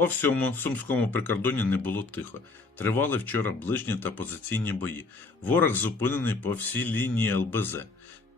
По всьому сумському прикордонні не було тихо. Тривали вчора ближні та позиційні бої. Ворог зупинений по всій лінії ЛБЗ.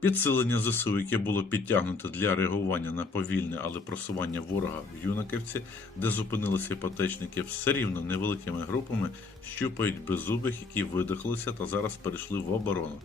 Підсилення ЗСУ, яке було підтягнуто для реагування на повільне, але просування ворога в Юнаківці, де зупинилися іпотечники, все рівно невеликими групами щупають беззубих, які видихлися та зараз перейшли в оборону.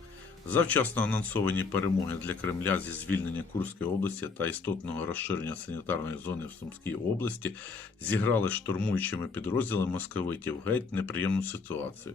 Завчасно анонсовані перемоги для Кремля зі звільнення Курської області та істотного розширення санітарної зони в Сумській області зіграли штурмуючими підрозділами московитів геть неприємну ситуацію.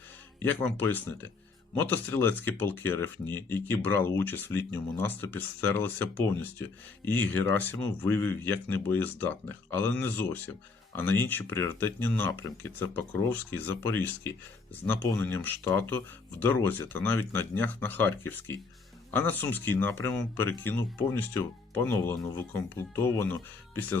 Як вам пояснити? Мотострілецькі полки РФНІ, які брали участь в літньому наступі, стерлися повністю, і їх Герасимов вивів як небоєздатних, але не зовсім, а на інші пріоритетні напрямки це Покровський, Запорізький, з наповненням штату в дорозі та навіть на днях на Харківський. А на Сумський напрямок перекинув повністю поновлену, викомплектовану після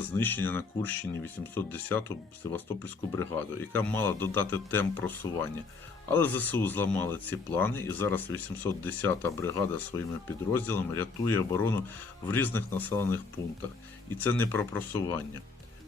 знищення на Курщині 810-ту Севастопольську бригаду, яка мала додати темп просування. Але ЗСУ зламали ці плани, і зараз 810-та бригада своїми підрозділами рятує оборону в різних населених пунктах. І це не про просування.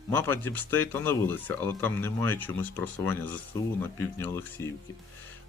Мапа Діпстейт оновилася, але там немає чомусь просування ЗСУ на півдні Олексіївки.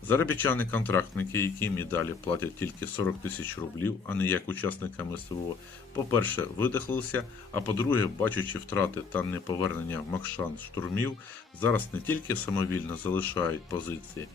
Заробітчани-контрактники, яким і далі платять тільки 40 тисяч рублів, а не як учасникам СВО, по-перше, видихлися, а по-друге, бачачи втрати та неповернення Макшан штурмів, зараз не тільки самовільно залишають позиції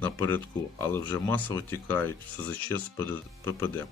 напередку, але вже масово тікають в СЗЧ з ППД.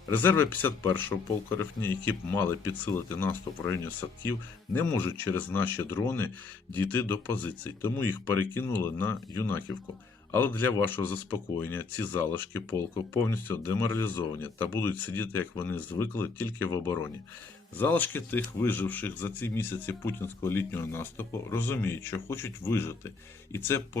Резерви 51-го полку РФНІ, які б мали підсилити наступ в районі Садків, не можуть через наші дрони дійти до позицій, тому їх перекинули на Юнаківку. Але для вашого заспокоєння ці залишки полку повністю деморалізовані та будуть сидіти, як вони звикли, тільки в обороні. Залишки тих виживших за ці місяці путінського літнього наступу розуміють, що хочуть вижити, і це по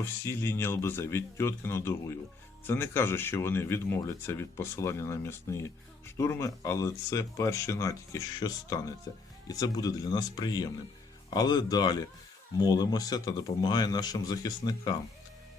всій лінії ЛБЗ від Тьоткіно до Гуєва. Це не каже, що вони відмовляться від посилання на м'ясні штурми, але це перші натяки, що станеться, і це буде для нас приємним. Але далі молимося та допомагає нашим захисникам.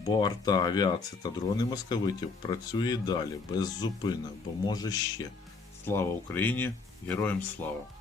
Бо арта, авіація та дрони московитів працює далі без зупинок, бо може ще. Слава Україні! Героям слава!